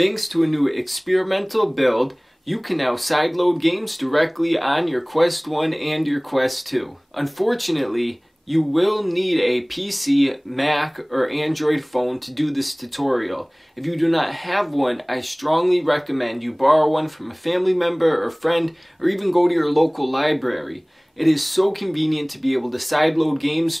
Thanks to a new experimental build, you can now sideload games directly on your Quest 1 and your Quest 2. Unfortunately, you will need a PC, Mac, or Android phone to do this tutorial. If you do not have one, I strongly recommend you borrow one from a family member or friend, or even go to your local library. It is so convenient to be able to sideload games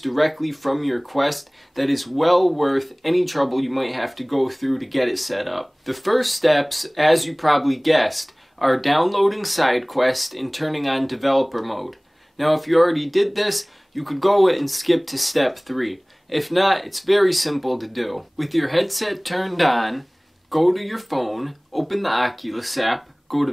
directly from your Quest that is well worth any trouble you might have to go through to get it set up. The first steps, as you probably guessed, are downloading SideQuest and turning on developer mode. Now if you already did this, you could go and skip to step 3. If not, it's very simple to do. With your headset turned on, go to your phone, open the Oculus app, go to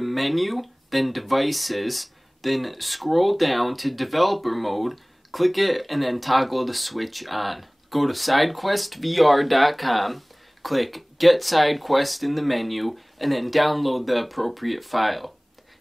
Menu, then Devices, then scroll down to Developer Mode, click it, and then toggle the switch on. Go to SideQuestVR.com, click Get SideQuest in the menu, and then download the appropriate file.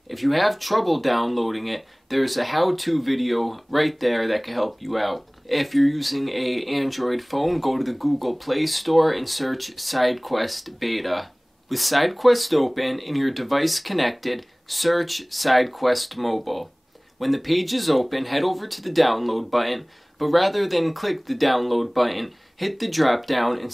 If you have trouble downloading it, there's a how-to video right there that can help you out. If you're using a Android phone, go to the Google Play Store and search SideQuest Beta. With SideQuest open and your device connected, search SideQuest Mobile. When the page is open, head over to the download button, but rather than click the download button, hit the drop down and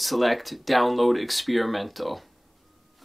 select Download Experimental.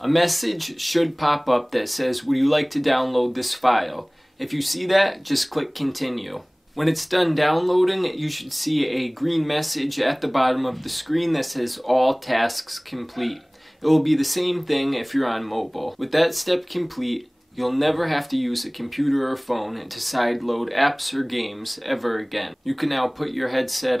A message should pop up that says, would you like to download this file? If you see that, just click continue. When it's done downloading, you should see a green message at the bottom of the screen that says all tasks complete. It will be the same thing if you're on mobile. With that step complete, you'll never have to use a computer or phone to sideload apps or games ever again. You can now put your headset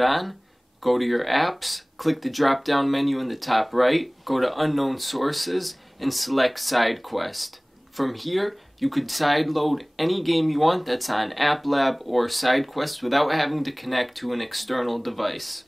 on, go to your apps, click the drop down menu in the top right, go to unknown sources, and select SideQuest. From here, you could sideload any game you want that's on AppLab or SideQuest without having to connect to an external device.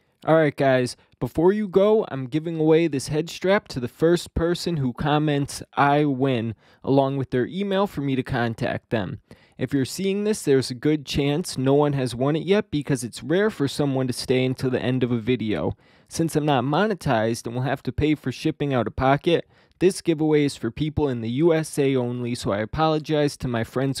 Alright guys, before you go, I'm giving away this head strap to the first person who comments I win, along with their email for me to contact them. If you're seeing this, there's a good chance no one has won it yet because it's rare for someone to stay until the end of a video. Since I'm not monetized and will have to pay for shipping out of pocket, this giveaway is for people in the USA only, so I apologize to my friends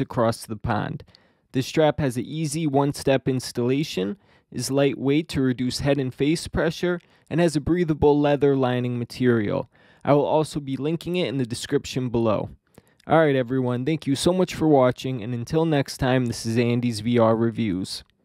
across the pond. This strap has an easy one-step installation, is lightweight to reduce head and face pressure, and has a breathable leather lining material. I will also be linking it in the description below. Alright everyone, thank you so much for watching, and until next time, this is Andy's VR Reviews.